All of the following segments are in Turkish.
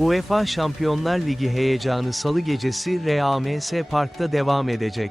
UEFA Şampiyonlar Ligi heyecanı salı gecesi RAMS Park'ta devam edecek.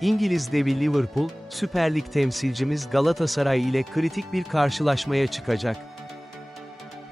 İngiliz devi Liverpool, Süper Lig temsilcimiz Galatasaray ile kritik bir karşılaşmaya çıkacak.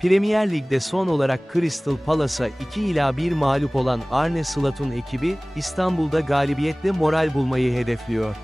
Premier Lig'de son olarak Crystal Palace'a 2 ila 1 mağlup olan Arne Slot'un ekibi, İstanbul'da galibiyetle moral bulmayı hedefliyor.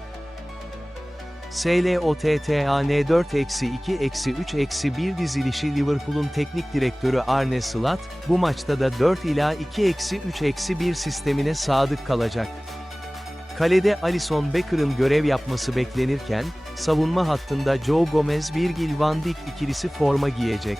SLOTTAN 4-2-3-1 dizilişi Liverpool'un teknik direktörü Arne Slot, bu maçta da 4 ila 2-3-1 sistemine sadık kalacak. Kalede Alisson Becker'ın görev yapması beklenirken, savunma hattında Joe Gomez Virgil van Dijk ikilisi forma giyecek.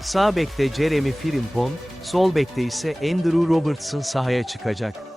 Sağ bekte Jeremy Frimpong, sol bekte ise Andrew Robertson sahaya çıkacak.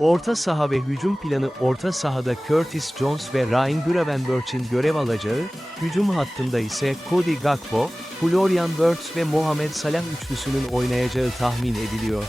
Orta saha ve hücum planı orta sahada Curtis Jones ve Ryan Gravenberch'in görev alacağı, hücum hattında ise Cody Gakpo, Florian Wirtz ve Mohamed Salah üçlüsünün oynayacağı tahmin ediliyor.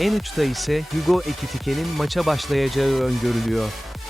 En uçta ise Hugo Ekitike'nin maça başlayacağı öngörülüyor.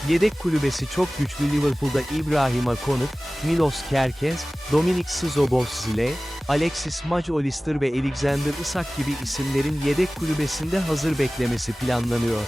Yedek kulübesi çok güçlü Liverpool'da İbrahima Konuk, Milos Kerkez, Dominik Szoboszlai, Alexis Mac-Allister ve Alexander Isak gibi isimlerin yedek kulübesinde hazır beklemesi planlanıyor.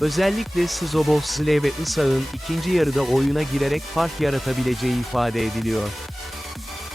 Özellikle Szoboszlai ve Isak'ın ikinci yarıda oyuna girerek fark yaratabileceği ifade ediliyor.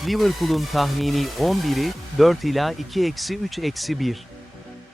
Liverpool'un tahmini 11'i, 4 ila 2-3-1.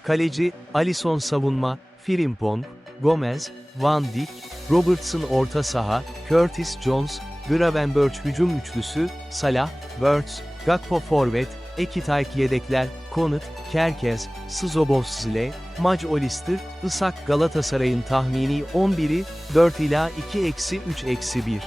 Kaleci, Alisson savunma, Frimpong, Gomez, Van Dijk, Robertson orta saha, Curtis Jones, Gravenberch hücum üçlüsü, Salah, Wirtz, Gakpo forvet, Ekitike yedekler, Konut, Kerkez, Szoboszlai, Mac-Allister, Isak Galatasaray'ın tahmini 11'i, 4 ila 2-3-1.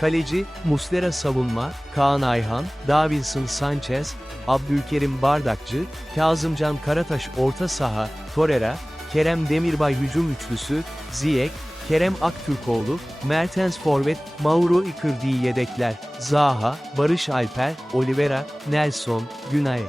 Kaleci, Muslera savunma, Kaan Ayhan, Davinson Sanchez, Abdülkerim Bardakçı, Kazımcan Karataş orta saha, Torreira, Kerem Demirbay hücum üçlüsü, Ziyech, Kerem Aktürkoğlu, Mertens Forvet, Mauro Icardi yedekler, Zaha, Barış Alper, Oliveira, Nelson, Günay.